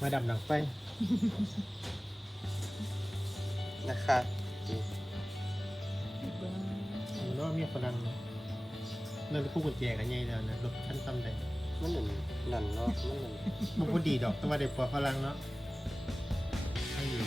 มาดำหนังไฟ นะคะนี่มันว่ามีฝรั่งนั่นเป็นคู่กุญแจกันใหญ่แล้วนะรถขั้นซ้ำใดมันนั่นนั่นเนาะมันนั่นบุกดีดอกแต่ว่าเด็กกว่าฝรั่งเนาะให้ดี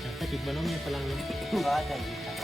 แต่ถ้าติดมันต้องมีฝรั่งเนาะว่าจะมีค่ะ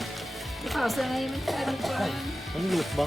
เปล่าเสื้อไงมันใช่ดีกว่ามันหลุดบ่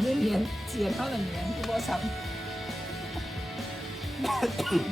เงินเหรียญเสียเท่านั้นเหรียญที่บ่ซ้ำ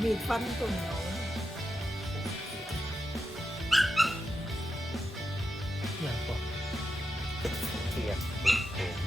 มีดฟันตัวเหนียวอย่างก่อนเสียบ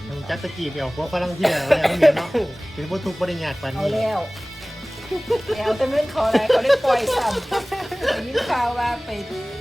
ต้องจัดตะกี้ไปเอาพวกฝรั่งที่แล้วแล้วมีเนาะเป็นพวกทุกข์บริญญาตปานเอานี้แล้วเอาแต่เงินขออะไรเขาได้ปล่อยซ้ำได้ยินข่าวว่าไป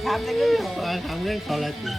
ถามแต่เงินขอว่าทำเรื่องเขาละสิ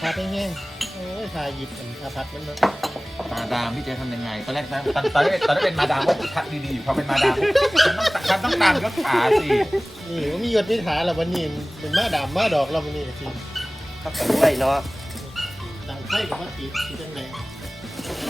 พัดแห้งๆโอ้ยพาหยิบอันพาพัดมันเนาะ มาดามพี่เจทำยังไง ตอนแรกนะตอนตอนแรกตอนแรกเป็นมาดามก็ทักดีๆอยู่พอเป็นมาดามฉันต้องฉันต้องตามยศขาสินี่ว่ามียศนิถาแล้ววันนี้เป็นมาดามมาดอกเราวันนี้จริงก็เป็นไว้เนาะดังไข่กับว่าติดที่จังได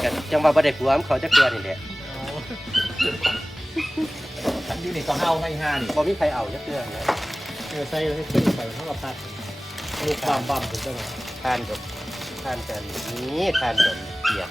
กันจังว่าบ่ได้ผัวมเขาจะเกลือนี่แหละเอาฉันอยู่นี่ก็เฮาให้ห้านี่บ่มีใครเอาจะเกลือนะเออใส่ให้ขึ้นไปเท่ากับพัดลูกบามบามถึงจะมาทานดอกทานกันนี่ทานดอกเสียบ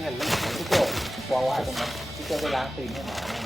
เงินมันพี่โจ้กลัวว่าตรงนั้นพี่โจไปล้างตีนให้หมาแม่ง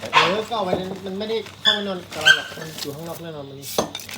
เอเออก็เอาไว้มันไม่ได้เข้ามานอนกับเราหรอกมันอยู่ข้างนอกแน่นอนมันนี่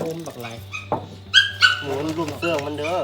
มุมบักไหลหมุนรุมเครื่องมันเด้อ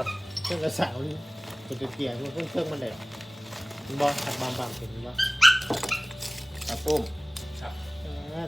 เครื่องกระสาวนี่ตัวเตี้ยๆมันเครื่องเครื่องมันเด็ดมันบอขัดบามบามเห็นบ่กระตุ้มเออ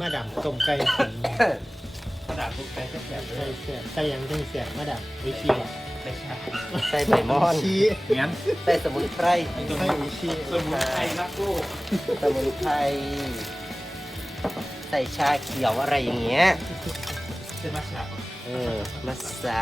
มาดามต้มไก่ขิงกระดาษทุกไก่แฉะเลไก่เสียบไก่ยังจังเสียบมาดามไอชี ไม่ใช่ใส่ใบมอนชีงั้นใส่สมุนไพรไอ้ไอชีสมุนไพรรักโลกสมุนไพรใส่ชาเขียวอะไรอย่างเงี้ยเป็นมาฉาเออมาสะ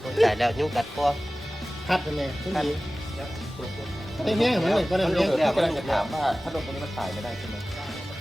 โอ้ยตายแล้วยุ่งกัดคอพัดทำไมทุกทีแล้วไอ้แห้งเหมือนเลยก็ได้มันเรียกลูกแล้วพี่กำลังจะถามว่าถ้าลงตรงนี้มันถ่ายไม่ได้ใช่ไหม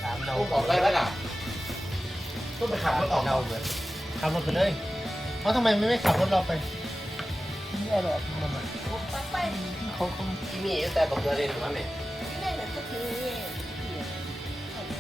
ตามเราองบอกได้แล้วล่ะต้องไปขับรถออกเราเหมือนขับรถไปเลย เพราะทำไมไม่ไม่ขับรถเราไปนี่อะไรแบบปักไปเขาคงที่มีแต่บอกตัวเรียนว่าแม่ที่ได้แบบก็คือนี่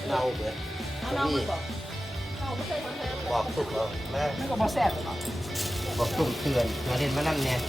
เราเหมือนเอาน้องมาบอกเราไม่เคยทำเลยบอกถูกเราแม่มันก็บ่แซ่บหรอกบอกตุ่มเตือนตัวเรียนมานั่นเนี่ย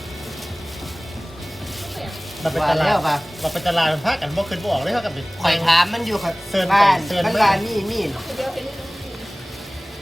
เราไปว่าตลาแล้ดวป่ะเราไปตลาดมันพากันบ่ขึ้นบ่ออกเลยเขากับไปคอยถามมันอยู่ครับเซิร์นไปบ้านเซิร์นมันไปว่ามีมีเดียวเห็น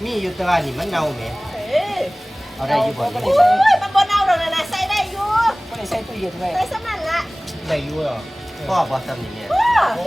มีอยู่แต่ว่านี่มันเน่าแหม เอ๊ะเอาได้อยู่บ่โอ้ยมันบนเอาเราเลยนะใส่ได้อยู่ก็เลยใส่ตู้เย็นไว้ใส่สมันละได้อยู่เหรอก็บ่ซ้ำนี่เนี่ยโอ้โห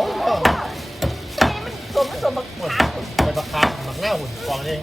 ใส่มันสมมันสมบักขาไปประคาหมักหน้าหุ่นฟองเลย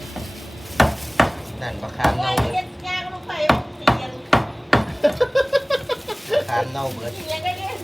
นั่นบักขามไงเน่าเบิดเย็นยางลงไปเตียนบักขามเน่าเบิดเตียนก็เย็น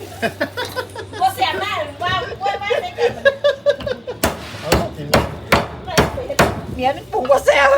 ว่าเสียหน้าว่าว่าว่าได้กันเอาถึงไม่เคยเห็นเมียมันปรุงบ่แซ่บ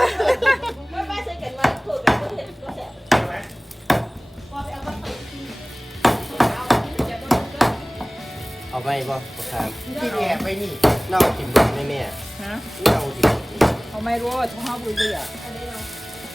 เอาไปบ่บักขามที่แอบไปนี่เน่ากินบ่แม่แม่ฮะเน่ากินบ่เอาไม่รู้ว่าของเฮาบ่ได้อะอันนี้เรา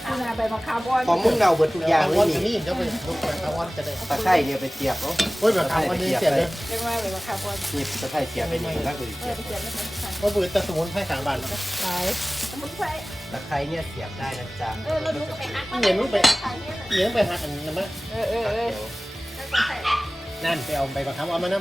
เอาหน้าไปมาคาร์บอนของมึงเน่าเบิดทุกอย่างเอาเลวันยนี้นี่เดี๋ยวไปลุกไปเอาวันจะได้ตะไคร้เนี่ยไปเสียบเนาะโอ้ยแบบทำวันนี้เสร็จเลยเรียกว่าอะไรมาคาร์บอนนี่ตะไคร้เสียบไปนี่แล้วก็เสียบเสียไม่ทันทันก็บืนตะสมุนไพรขางบ้านตายสมุนไพรตะไคร้เนี่ยเสียบได้นะจ๊ะเออเราดูไปหักมันไปทางนี้นะเลี้ยงไปหาอันนั้นมั้ยเออเออเออนั่นไปเอาไปประคำเอามาน้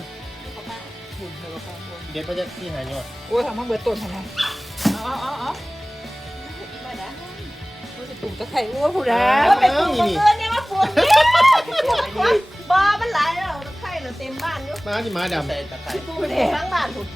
บุญเธอมาคาร์บอนำเด็ดไปจะที่หายอดโอ้ยทำมาเบิดต้นทำไมเอาเอาเอาเอาโอ้ยสิปลูกตะไคร้โอ้ยผู้ใดไปปลูกมันเกินเนี่ยมาปลูกเนี่ยบอมันหลายแล้วตะไคร้เราเต็มบ้านอยู่มาที่มาดำใส่ตะไคร้ปลูกทั้งบ้านถูก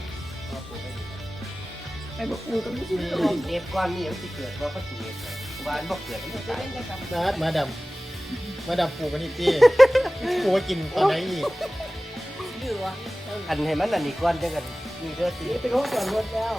ไปบ่ปลูกก็ไม่สิเนบก้อนนี่มันสิเกิดว่าเขาสิเนบบ้านบ่เกิดมันจะตายนะมาดำมาดำปลูกกันอีกที่ปลูกไว้กินตอนไหนอีก อยู่อะอันให้มันอันนี้ก้อนจังกันนี่เด้อสิเป็นห้องจอดรถแล้ว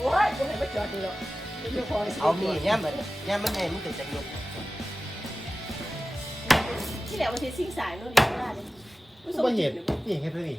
โอ้ยบ่ให้ไปจอดดีหรอกเดี๋ยวพอสิเอามีเนี่ยมันเนี่ยมันไงมันเกิดจากยกที่แล้วมันที่ซิ่งสายนู่นนี่ได้เลยก็เหตุนี่เห็นไหมนี่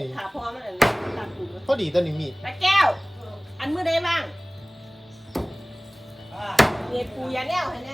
นี่ขาพร้อมแล้วตัดปลูกพอดีตัวนี้มีดตะแก้ว อันมือได้บ้างเงียปูยาแนวเห็นไหม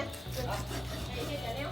ไอ้เฮ็ดยาแนว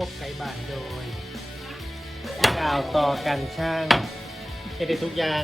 วบไก่บ้านโดยกล่าวต่อกันช่างเฮ็ดได้ทุกอย่าง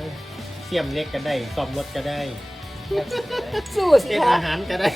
เสียมเล็กก็ได้ซ่อมรถก็ได้สู้สิเฮ็ดคะอาหารก็ได้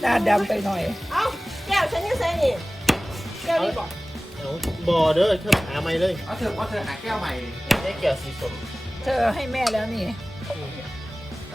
หน้าดำไปหน่อย เอ้าแก้วฉันยังใส่นี่แก้วนี่บอกเอาบ่อเด้อเพิ่มหาใหม่เลย เอาเธอเอาเธอหาแก้วใหม่ได้เกี่ยวสีสมเธอให้แม่แล้วนี่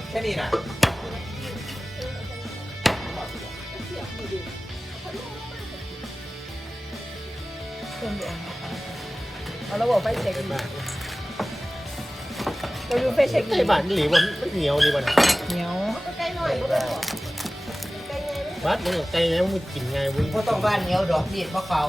แค่นี้นะ เพิ่มเองเอาระบบไฟเช็คอีกบ้านเราดูไฟเช็คอีไก่กบ้านนี่หรือว่ามันเหนียวดีบ่น่ะเหนียวใกล้หน่อยก็ได้บอกใกล้ไงไม่บัดมันไก่ไงมันกินไงเว้ยพวกต้องบ้านเหนียวดอกดีดเพราะเขา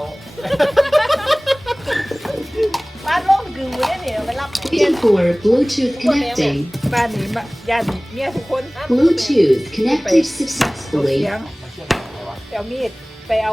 บ้านโล่งกึ่งอยู่ได้เนี่ยไปรับ Beta for Bluetooth connecting. บ้านนี้มาญาติเมียทุกคน Bluetooth connected ตัว successfully. เสียงมันเชื่อมยังไงวะไปเอามีดไปเอา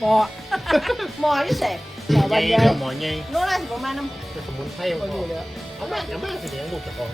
หมอ หมอที่แสบหมอใหบรญ่รยายเด้อหมอใหญ่โน่นน่ะสิประมาณน้ำเป็นสมุนไพรก็อยู่แล้วเอามาเอามาสิเลี้ยงลูกเจ้าของ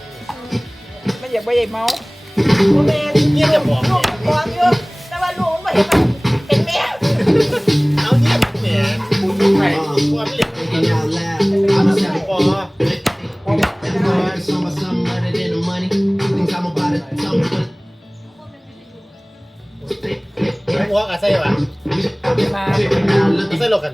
มันอยากไปใหญ่เมาโมเมนเงียบจะบอกลูกพร้อมอยู่แต่ว่าลูกไม่เป็นแม่เอาเงียบแหมใช่ความเล็ก Thinking out loud. I'm a seven พอ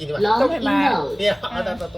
กินดีกว่า ต้มให้มาเนี่ยเอาตามตัว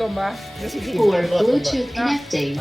ต้มปะเดี๋ยวสิถีบ for Bluetooth connecting.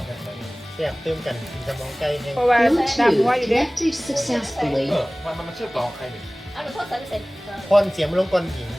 แซ่บเติมกันจะมองไกลแห้งเพราะว่าดัำหัวอยู่ Bluetooth ด้ connected successfully. มันมันชื่อมต่อกัใครเนี่ยเอาหนูโทษสามสิบเซนเออคนเสียงมันลงก่อนหญิง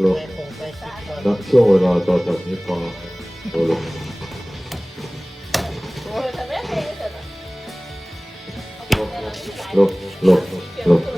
โลก 那社会呢？到小平方，什么呀？这个什么？六六。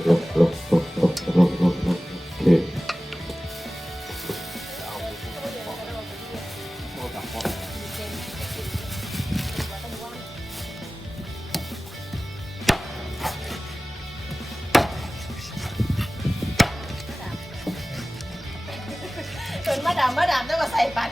จนมาดามมาดามได้มาใส่ปัน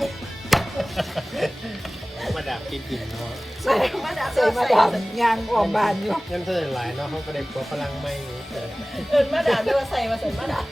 มาดับกินกินเนาะใส่มาดามใส่มาดามยางออกบานอยู่งั้นเท่าหลายเนาะเขาก็ได้ตัวพลังไม่เออเอินมาดามได้มาใส่มาใส่มาดาม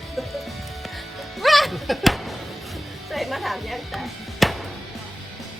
ใส่มาดามยังแต่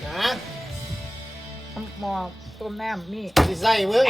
นะหมอต้มน้ำนี่สิใส่มึง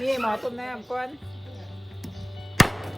นี่หมอต้มน้ำก่อน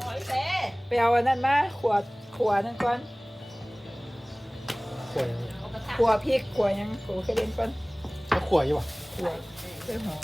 หอยเซ่ไปเอาอันนั้นมาขวด ขวดนั่นก่อนขวดขวดพริกขวดหยังขวดกระเด็นก่อนเอาขวดอยู่วะขวดเสื้อหอม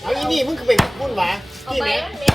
เอาอีนี่มึงคือไปพูดหวะเอาพี่ไปแม่มันเมีย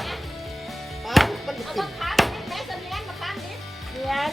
ป้ามันเอาขึ้มานค้างแม่จะเมียนมาค้างนี้เนียน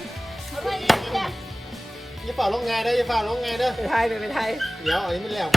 เอาไปนี่นี่เนี่ยอย่าเป่าลงไงเด้ออย่าเป่าลงไงเด้อไปไทยไปไปไทยเดี๋ยวเอาอันนี้มันแล้ว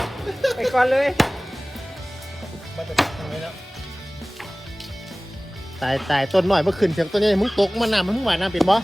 ไปก่อนเลย ตายตายต้นหน่อยเมื่อคืนเสียงตัวนี้มึงตกมันน้ำมึงหวานน้ำเป็นบ่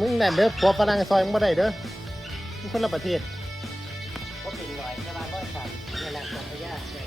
มึงแน่นเด้อพอพลังซอยมึงบ่ได้เด้อมึงคนละประเทศก็เป็นหน่อยแต่ว่าก็สั่นเวลาสัมภาระใช่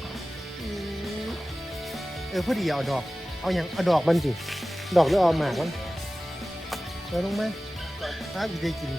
เออพอดีเอาดอก เอาอย่างเอาดอกมันสิดอกหรือเอาหมากมันเอาลงมาถ้าจะได้กิน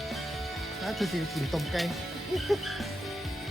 ถ้าจะได้กินต้มไก่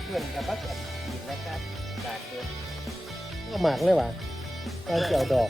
เพื่อนกับว่าจะกินแล้วก็บาดเจ็บเอาหมากเลยวะ เอาเกี่ยวดอก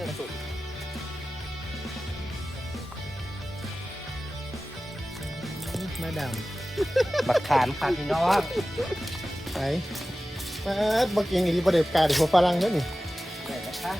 มาดามบักขามค่ะพี่น้องไปมาบักเองอีรีบเดบกาเดี๋ยวฝรั่งนั่นนี่ใหญ่นะคะ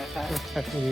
นะคะขัดนี้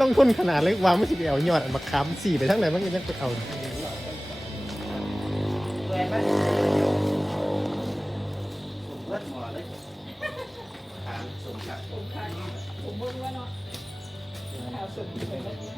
ลงทุนขนาดเล็กวางไม่สิไปเอายอดอันบักคำสี่ไปทั้งไหนมันก็ยังไปเอาแหวนมัน เลือดหมอเลยถามสมศักดิ์ผมทานผมเบิ่งว่าเนาะเอาสุดไปแล้วเนี่ย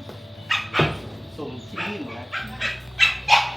สมที่นิ่มนะ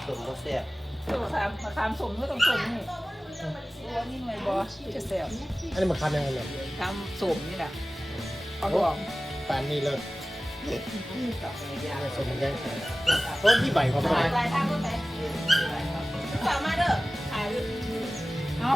สมก็แซ่บต้มสามมะขามสมก็ต้องสมนี่ตัวนี่หน่วยบอจะแซ่บอันนี้บักคำยังไงเนี่ยทำสมนี่แหละเอาดองปานนี้เลยกับภรรยาไม่สมกันเพราะที่ใบของมันลายทางก็ไปฝากมาเด้อถ่ายเอา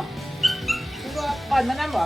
คือว่อ่อนมานั่นบ่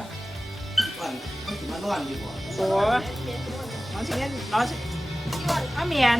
ก่อนมันสิมานอนดีกว่โอ้น้องชิเงี้ยน้องชิเอาเมียน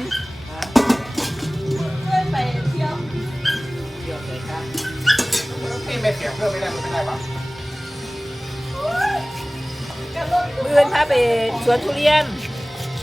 เพื่อนไปเที่ยวเดี๋ยวเลยครับพี่ไม่เสียเพิ่มไม่ได้มันไม่ได้ปะเบื่อพาไปสวนทุเรียน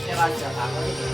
เดี๋ยวเราเสือผ้าเขาได้เห็น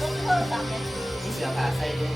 รถเพิ่มตามเนี่เสือผ้าใส่ด้วย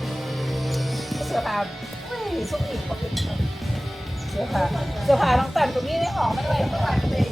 เสื้อผ้าเฮ้ยสุกอีกบ่ เสื้อผ้าเสื้อผ้าน้องตันตรงนี้ได้ออกมาด้วยเสื้อผ้าตัวเอง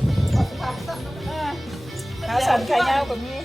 อ่าขาสันขายาวกว่านี้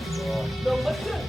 ลงก็ขึ้น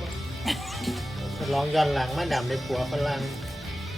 ลองย้อนหลังมาดำในปัวฝรั่ง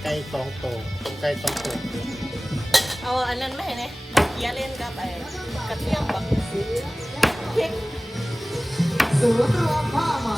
ไก่สองโตไก่สองโตเอาอันนั้นไม่ให้เนี่ยเกียเล่นกับไอ้กระเทียมกับพริกสุรตราผ้าไหม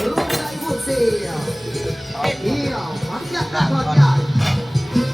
รู้ใจผู้เสียเที่ยวมันจะกระทอนใหญ่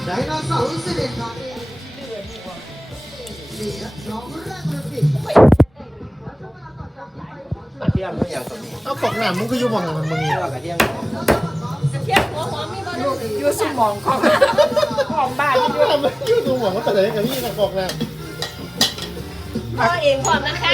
ไดโนเสาร์เสด็จมาเองเสียน้อง เทียมก็อย่างนี้เอาปอกหนามมึงก็อยู่บ่หันมึงนี่เรียกว่ากระเทียมกระเทียมหัวหอมมีบ้างอยู่สมองของของบ้านปอกอยู่หนามมันอยู่ตรงหัวมันแต่ไหนกับนี่กับปอกหนามพ่อเองก่อนนะคะ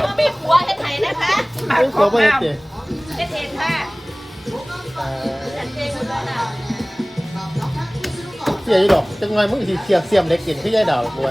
พ่อมีผัวเฮ็ดไห้นะคะหมักเป็นขอวงไปน้ำเจ๊เฮ็ดเองค่ะฉันเองหมดแล้วนะเสียอยู่ดอกจังไงมึงสิเสียบเสียมเล็กกินที่ยายดาวบัว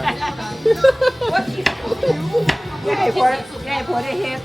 ง่ายพอง่ายพอได้เฮ็ด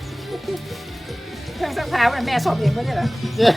เครื่องซักผ้ามันแม่สอบเองก็ได้เหรอเนี่ย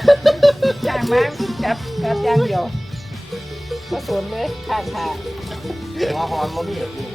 จ้างมาจับจับอย่างเดียวก็สวนเลยข้างทางหัวหอมมันมีแบบนี้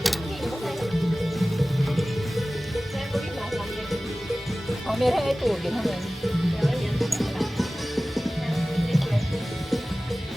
แม่ก็มีหัวหอมเองของเมียให้ไอ้ตู่กินเท่านั้นเดี๋ยวเราเรียน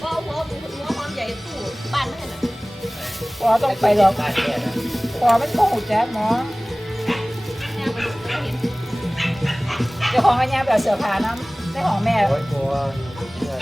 พ่อหัวหัวหอมใหญ่ตู้บ้านนั่นน่ะ พอต้องไปหรอกได้แค่นั้นพอมันโง่แจ๊บหมอแม่ไปดูก็เห็นเจ้าของอันนี้แบบเสื้อผ้าน้ำได้ของแม่โอ้ยตัวเนี่ย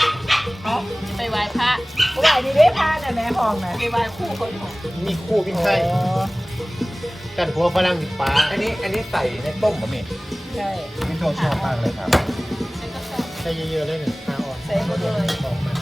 เนาะจะไปไหว้พระเพราะว่าอันนี้ได้ผ้าเนี่ยแม่ห้องนะไปไหว้คู่เขาอยู่มีคู่พินไทยอ๋อกันหัวฝรั่งติดปลาอันนี้อันนี้ใส่ในต้มบะหมี่ใช่พี่โจชอบมากเลยครับฉันก็ชอบใส่เยอะๆเลยหนึ่งปลาอ่อนใส่หมดเลยออกมา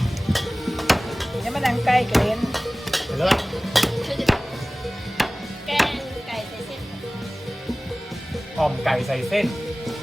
ยังมานั่งใกล้กัน เล่นเห็นแล้วฉันจะแกงไก่ใส่เส้นออมไก่ใส่เส้น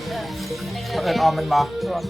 เอออันนี้เขาก็เอิเป็นนออมมันบอรวม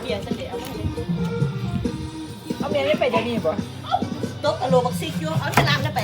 เบียร์ฉันเดี๋ยวเอามาให้เอาเมียไม่ไปเดี๋ยวนี้บ่ตกกะโหลบักซีคิวเอาชนะได้ไป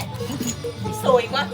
สวยกว่า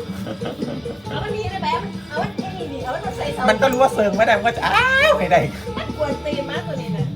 เอามันมีได้แบบเอามันนี่นี่เอามันใส่เสามันก็รู้ว่าเซิงไม่ได้มันก็จะอ้าวไม่ได้มันกวนตีนมากตัวนี้นะ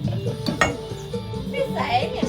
นิสัยเนี่ย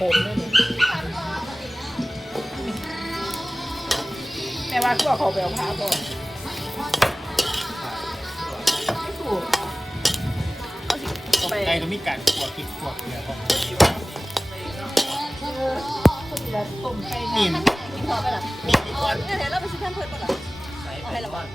ผมเลยเนี่ยแม่ว่าทั่วเขาไปเอาผ้าบ่ไม่ถูกไปไก่ก็มีการขวดกินขวดเนี่ยครับคนละต้มไก่นี่นกินพอไปหรออ๋อเนี่ยเดี๋ยวเราไปซื้อแพมเพิร์ดป่ะหรอเอาให้เราบ้าง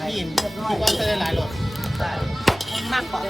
นี่ทุกวันจะได้หลายรสมากกว่า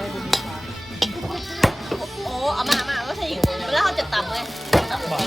โอ้เอามาเอามาก็ใช่อีกแล้วเขาจะตับเลยตับบอก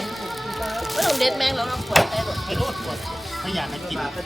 ไม่ต้องเด็ดแม่งแล้วเราปวดได้หมดให้รสขวดถ้าอยากให้กินเอาไป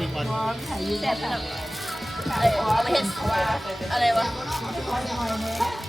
พี่บอลแซ่บขนาดเอาไปเห็ดอะไรวะ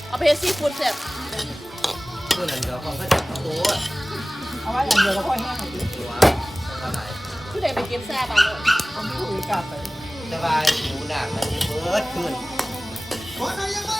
เอาไปเห็ดซีฟู้ดแซ่บเพื่อนเดี๋ยวของเขาจะโอ้ยเอาไว้อย่างเดียวก็พอแห้งหมดเลยตัวผู้ใดไปเก็บแซ่บอะเนอะผมไม่ถูกกลับไปสบายผิวหนักมันเบิร์ดขึ้นเอาแซ่บอะ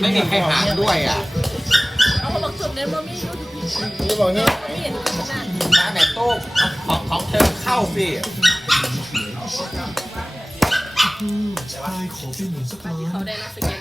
ไม่มีใครหางด้วยอะเอาคนบักสุดเนี่ยมันไม่รู้นี่บอกเนี่ยไม่เห็นขนาดน้าแม่โต้งของของเธอเข้าสิเขาได้รับสเก็ต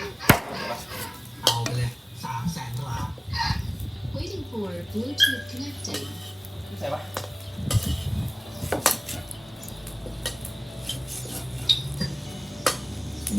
เอาไปเลยสามแสนบาท Waiting for Bluetooth connecting. ใช่ปะ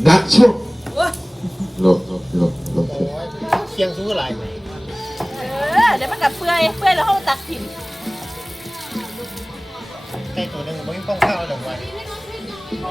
นักช่วงโอ้ยหลบหลบหลบหลบโอ้ยเคียงสู้อะไรเออเดี๋ยวมันกับเปื่อยเปื่อยแล้วเขาตักถิ่นไก่ตัวหนึ่งมันต้องข้าวหนึ่งวันอ๋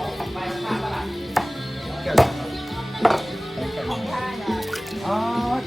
อ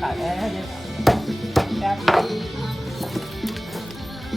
ตายแล้วเนี่ยครับตะไคร้อยู่ใส่ปะแม่ใส่ไปแล้ว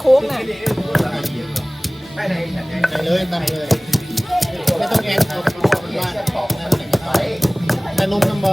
โค้งน่ะไม่ในแผ่นใหญ่ใส่เลยตามเลยไม่ต้องแอนเอาไปว่าแต่นมน้ำบอ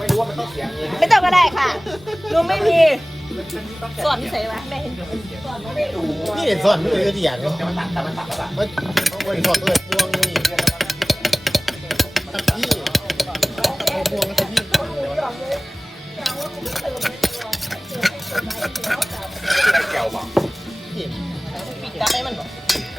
ไม่รู้ว่ามันต้องเสียเงินไม่ต้องก็ได้ค่ะหนูไม่มีสอนใส่วะแม่เห็นนี่เห็นสอนไม่รู้ก็ที่อย่างเนาะแต่มันตัดแต่มันตัดแล้วล่ะว่าเอาไว้ถอดเลยพวง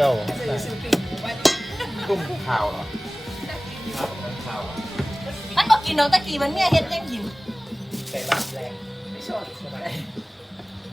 เก่าตุ้มข่าวเหรอข่าวมันบอกกินน้องตะกี้มันเมียเฮ็ดยังกินแต่บ้านแรง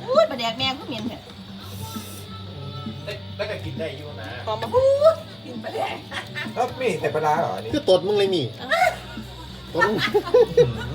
อุ้ยประแดกแมงก็เหม็นเนี่ยแล้วก็กินได้อยู่นะหอมมาพูดกินประแดกแล้วมีแต่ปลาเหรอนี่คือตดมึงเลยนี่ตดมึง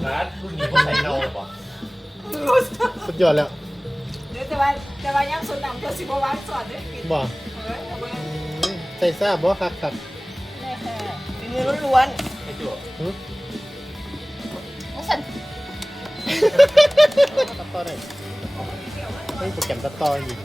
ร้านรุ่นนี้คนใส่เน่าหรอสุดยอดแล้ว เดี๋ยวจะว่าจะว่าย่างสุดน้ำตัวสิบวันสอนได้กินบ่เฮ้ยเอาไว้อืมใส่ซ่าบ่คักคักแม่ค่ะเป็นเงินล้วนไอ้จุ๊บๆน้องสันตัดต่อได้ไม่โปรแกรมตัดต่ออยู่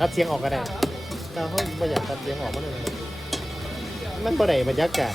ตัดเสียงออกก็ได้ถ้าเขาไม่อยากตัดเสียงออกมันเลยมันบ่ได้บรรยากาศ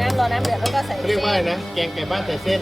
น้ำรอน้ำเดือดแล้วก็ใส่เขาเรียกว่าอะไรนะแกงไก่บ้านใส่เส้น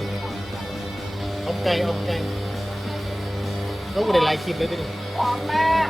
เอาไก่เอาไก่เขาอุดในไลน์คลิปเลยดิหอมมาก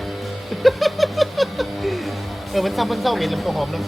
เออมันซ้ำมันเศร้าเหม็นแล้วมันก็หอมนะ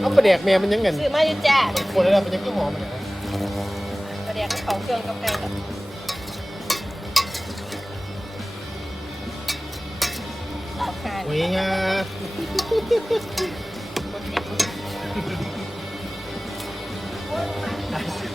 เอาประแดกแม่มันยังเงินซื้อมาอยู่จ้าคนแล้วมันยังก็หอมมันนะประแดกเขาเครื่องกับไก่กับหลับคานโอ้ยงา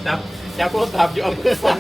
จับ จับโทรศัพท์อยู่เอาเพื่อสั่น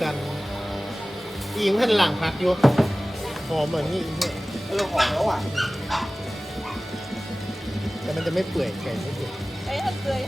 สั่นอีกท่านหลังพักอยู่หอมเหมือนนี่อีกเนี่ยเออหอมแล้วอะแต่มันจะไม่เปื่อยไก่ไม่เปื่อยไอ้ถ้าเคย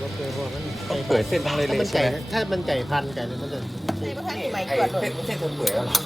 รสเปื่อยเพราะมันต้องเปื่อยเส้นต้องเลยถ้าเลยมันใช่ไก่ไหมถ้ามันไก่พันไก่เลยมันจะใส่ประทัดใหม่ไอ้ตรวจเลยเส้นเส้นคนเปื่อยแล้วเหรอ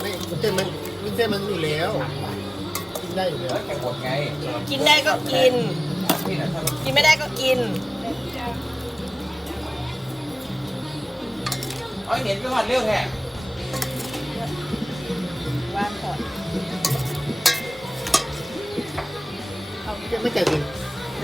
ไม่เส้นมันมันเส้นมันอยู่แล้วกินได้อยู่แล้วแล้วแกงบดไงกินได้ก็กิน นี่นะถ้ามันกินไม่ได้ก็กิน เอ้ยเห็นก็หันเรื่องแฮะวางก่อนไม่ไก่สิ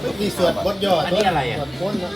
ไม่มีส่วนบดยอดอันนี้อะไรอะ ส่วนก้นเนาะ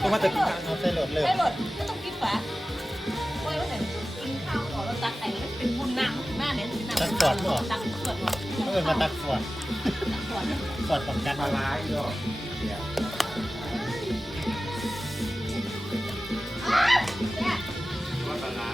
ต้องมาตะกี้เอาใส่โหลดเลยไม่หลดไม่ต้องกินฝาไว้ว่าไหนกินข้าวก่อนแล้วตักไก่มันเป็นบุญน้ำขึ้นมาเนี่ยน้ำตักขวดหรอตักขวดหรอเขาเอินมาตักส่วนตักขวดส่วนของกันปลาร้าย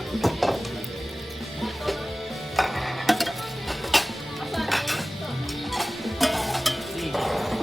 ก็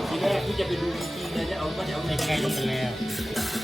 ทีแรกที่จะไปดูจริงๆเลยจะเอาก็จะเอาในไก่ลงไปแล้ว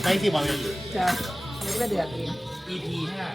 ไก่ที่บอกเลยจ้ะนี่ก็เดือดเอง EP ห้า